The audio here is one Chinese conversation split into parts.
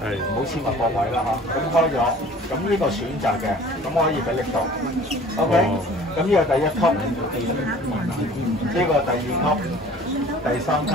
係唔好黐密個位啦嚇。咁開咗，咁呢個選擇嘅，咁可以俾力度。OK，哦。咁呢個第一級，呢個第二級。第三級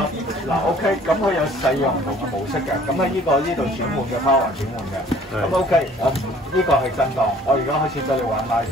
嗱，OK，咁佢有四樣唔同嘅模式嘅，咁喺呢個呢度轉換嘅 power 轉換嘅，咁 OK，啊呢個係震盪，我而家開始俾你玩拉筋，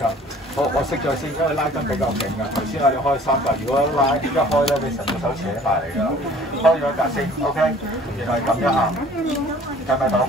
好，我熄咗先，因為拉筋比較勁嘅，頭先我哋開三格，如果拉一開咧，你成隻手扯埋嚟㗎啦，開咗一格先，OK，然後撳一下，睇唔睇到？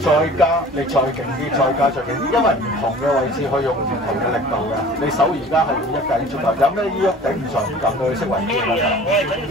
再加你再勁啲，再加再勁啲，因為唔同嘅位置可以用唔同嘅力度嘅。你手而家係用一計出嚟，有咩依喐頂唔順，撳到佢識為之啦。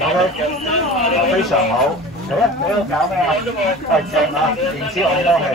OK，非常好。你啊，你喺度搞咩啊？係正啊，電子按摩器。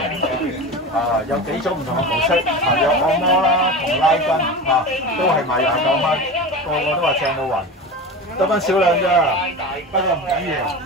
啊，有幾種唔同嘅模式，啊有按摩啦，同拉筋，啊都係賣廿九蚊，個個都話正到暈，得翻少量啫，不過唔緊要。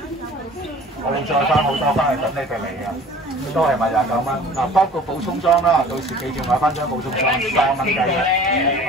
我哋再翻好多翻去等你哋嚟嘅，都係賣廿九蚊。嗱，包括補充裝啦，到時記住買翻張補充裝，三蚊計嘅。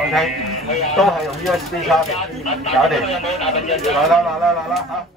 OK，都係用 USB 卡，搞掂。嚟啦嚟啦嚟啦嚇！